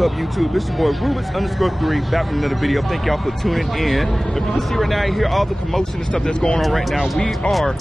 Up, YouTube? It's your boy Rubix underscore three, back with another video. Thank y'all for tuning in. If you can see right now, you hear all the commotion and stuff that's going on right now. We are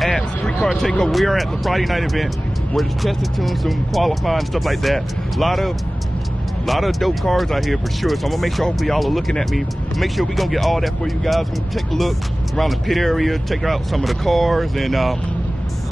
at Street Car Takeover. We are at the Friday night event. We're just testing tunes, some qualifying stuff like that. A lot of a lot of dope cars out here for sure. So I'm gonna make sure hopefully y'all are looking at me. Make sure we gonna get all that for you guys. We're gonna take a look around the pit area, check out some of the cars and uh,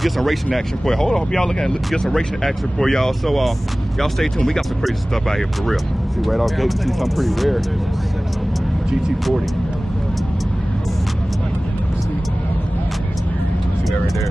get some racing action for you. Hold on, hope y'all looking at get some racing action for y'all. So uh, y'all stay tuned. We got some crazy stuff out here for real. See right off gate, see something pretty rare. GT40. See that right there.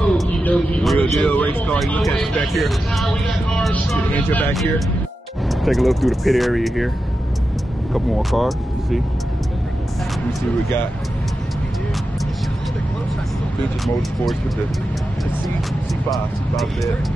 Real deal race car. You look at it back here. The engine back here. Take a look through the pit area here. A couple more cars. See. Let me see what we got. Vintage Motorsports with the, the C, C5, C5 Vette.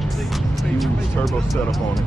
Huge turbo setup on it.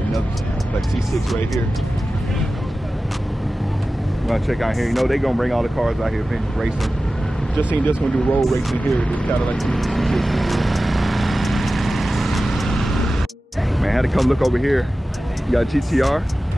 Another like T6 right here. I'm gonna check out here. You know they gonna bring all the cars out here, vintage racing. Just seen this one do road racing here. It's kind of like Man, I had to come look over here. You got GTR.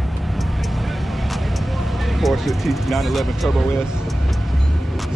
Porsche T911 Turbo S.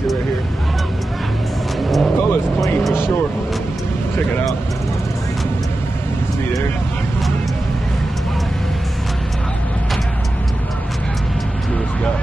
See right here. Color is clean for sure. Check it out. See there. See what it's got.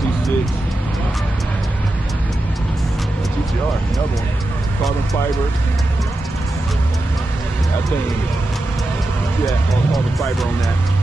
C6. GTR, another one. Carbon fiber. I think, yeah, all carbon fiber on that.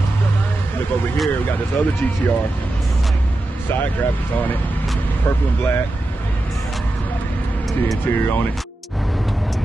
Over here, we got this other GTR. Side graphics on it. Purple and black. The interior on it.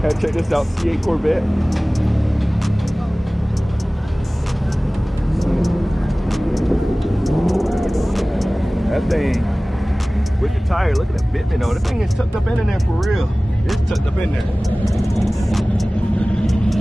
Hey, check this out, C8 Corvette. That thing, with the tire, look at that fitment though. That thing is tucked up in there for real. It's tucked up in there.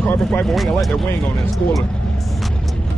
Carbon fiber wing, I like that wing on that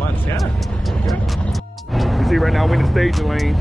spoiler. Montana. Okay. You see right now we're in the staging lane.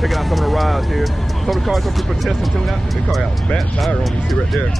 Checking out some of the rides here. Some of the cars some people testing tune out. They car out bad tire on you see right there.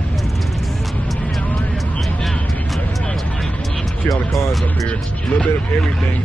See all the cars up here. A little bit of everything.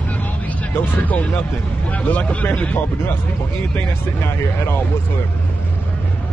Don't sleep on nothing. Look like a family car, but do not sleep on anything that's sitting out here at all whatsoever.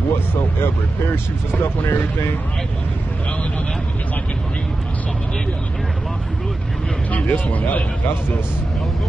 Whatsoever. Parachutes and stuff on everything. This one, that, that's just,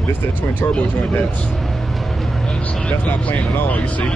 this that twin turbo joint that's, that's not playing at all, you see.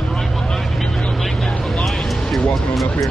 Keep walking on up here.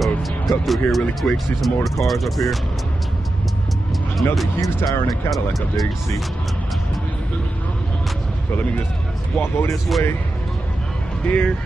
So cut through here really quick, see some the cars up here. Another huge tire in a Cadillac up there, you see. So let me just walk over this way here.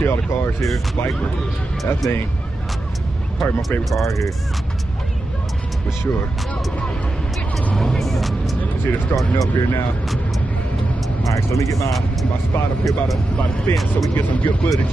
See all the cars here. Viper. That thing, probably my favorite car here. For sure. See they're starting up here now. All right, so let me get my, my spot up here by the, by the fence so we can get some good footage.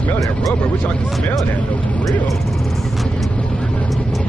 Smell that rubber. Wish I could smell that though, for real.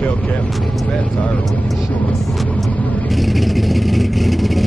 Hellcat, bad tire on for sure.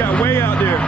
Got way out there.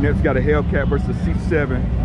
Next got a Hellcat versus C7.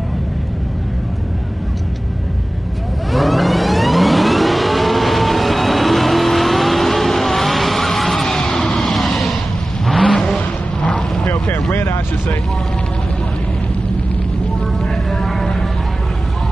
should say.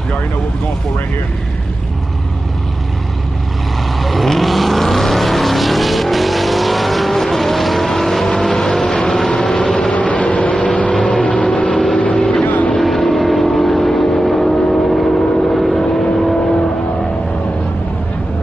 You already know what we're going for right here.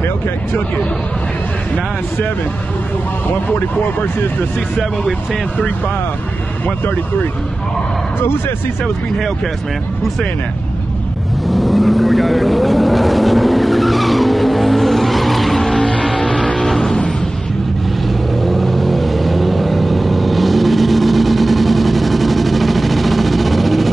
Hellcat took it. 9-7. 144 versus the 6-7 with 10-3-5. 133. So who said C7 was beating Hellcats, man? Who's saying that? We got it.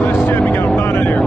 That Chevy got him out of there.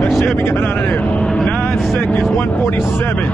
That Chevy got out of there. Nine seconds, 147.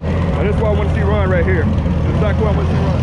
Now, this is what I want to see run right here. This is exactly what I want to see run.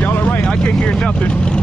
Y'all are right. I can't hear nothing.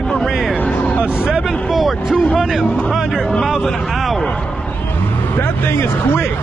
Viper ran a 7.4, 200 100 miles an hour. That thing is quick.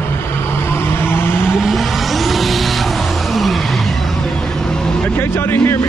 In case y'all didn't hear me,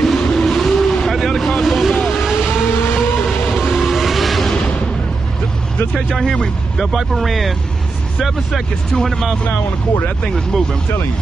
how the other cars going by. Just- in case y'all hear me, the Viper ran seven seconds, 200 miles an hour on a quarter. That thing was moving, I'm telling you.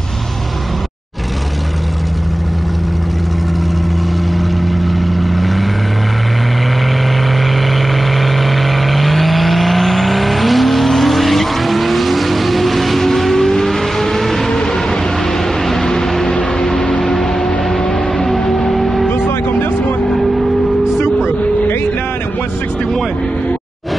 Looks like on this one, Supra, 8, 9, and 161.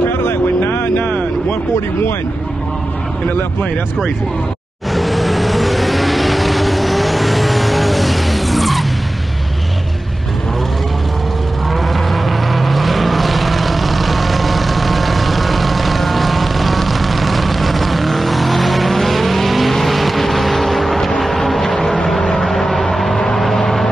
Cadillac with 9, 9, 141 in the left lane. That's crazy. Gee,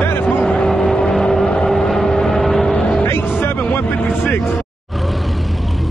that is moving. 87156.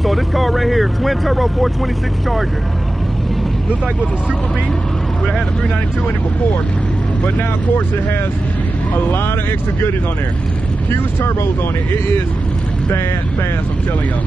So this car right here, twin turbo 426 Charger. Looks like it was a Super Bee, but it had a 392 in it before. But now, of course, it has a lot of extra goodies on there. Huge turbos on it. It is bad fast, I'm telling y'all.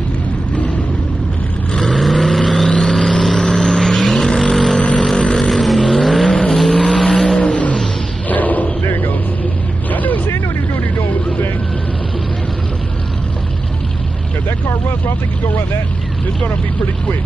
If that car runs, I think it's gonna run that. It's gonna be pretty quick.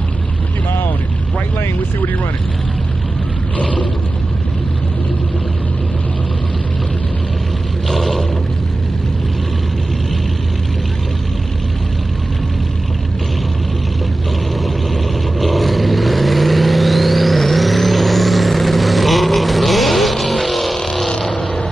On it. Right lane, we'll see what he's running.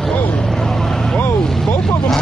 Whoa, whoa, both of them.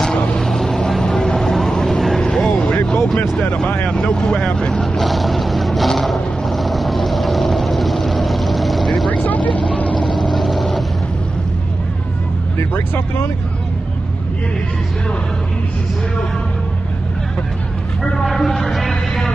Whoa, they both messed that up. I have no clue what happened. Did he break something? Did he break something on it?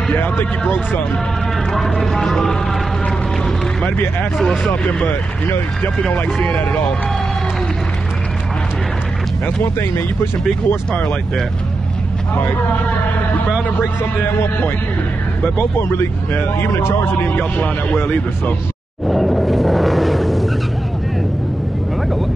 Yeah, I think he broke something. Might be an axle or something, but you know, definitely don't like seeing that at all. That's one thing, man. You pushing big horsepower like that. Like we found to break something at one point, but both of them really, even the Charger didn't get the line that well either. So. I like a lot.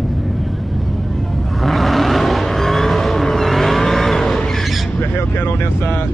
The Hellcat on that side.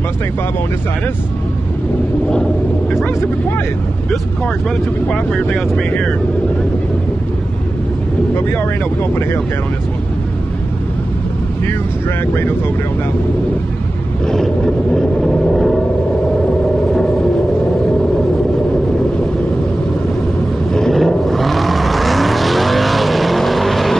Mustang 5 on this side. It's, it's relatively quiet. This car is relatively quiet for everything else being here. But we already know we're gonna put a Hellcat on this one. Huge drag radials over there on that one.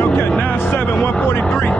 Hellcat 97 143.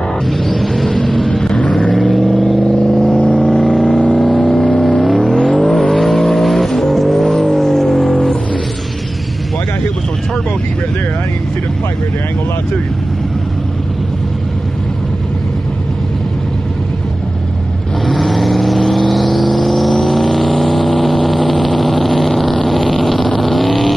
Well, I got hit with some turbo heat right there. I didn't even see the pipe right there. I ain't gonna lie to you.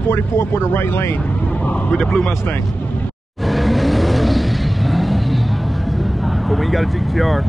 Nine five one forty four for the right lane with the blue Mustang. But when you got a GTR,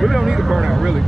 really don't need a burnout, really.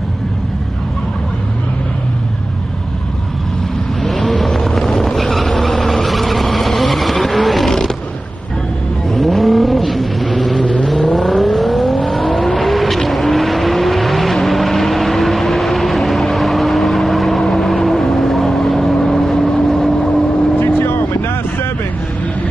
GTR with 97,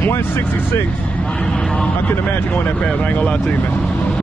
166. I couldn't imagine going that fast. I ain't gonna lie to you, man.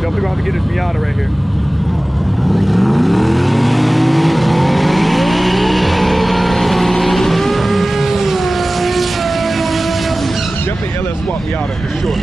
Definitely gonna have to get this Miata right here. Definitely LS Swap Miata for sure.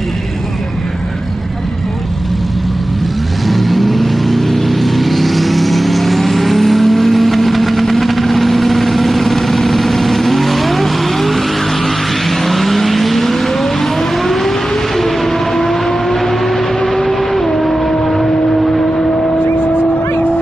Jesus Christ.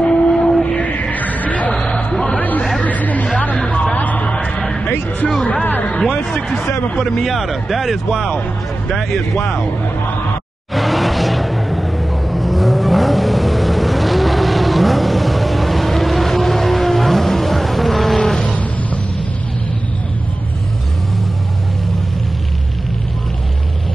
Have you ever seen a Miata move faster? 8'2", 167 for the Miata. That is wild. That is wild.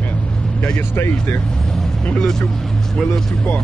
Yeah. Gotta get staged there. Went a little too, went a little too far.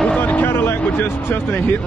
Looks like the Cadillac was just testing a hit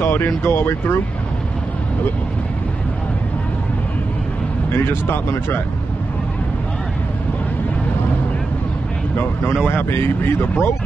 all. It didn't go all the way through. And he just stopped on the track. Don't, don't know what happened. He either broke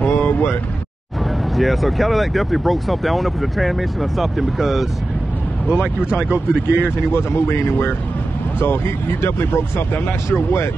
or what. Yeah, so Cadillac definitely broke something. I don't know if it's a transmission or something because it looked like he was trying to go through the gears and he wasn't moving anywhere. So he, he definitely broke something. I'm not sure what.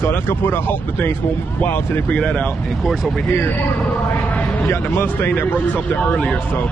So that's gonna put a halt to things for a while till they figure that out. And of course over here, you got the Mustang that broke something earlier. So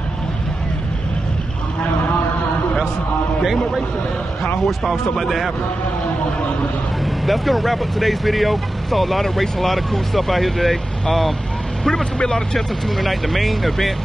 that's game of racing, man. High horsepower stuff like that happen that's gonna wrap up today's video. Saw a lot of racing, a lot of cool stuff out here today. Um, pretty much gonna be a lot of chess and tune tonight. The main event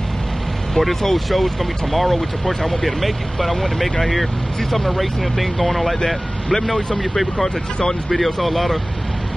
for this whole show is gonna be tomorrow, which of course I won't be able to make it, but I wanted to make it out here, see some of the racing and things going on like that. Let me know some of your favorite cars that you saw in this video. Saw a lot of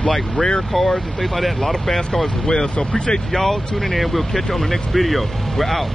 like rare cars and things like that, a lot of fast cars as well. So appreciate y'all tuning in. We'll catch you on the next video. We're out.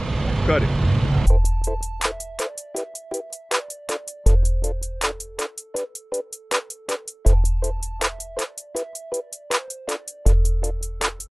Cut it.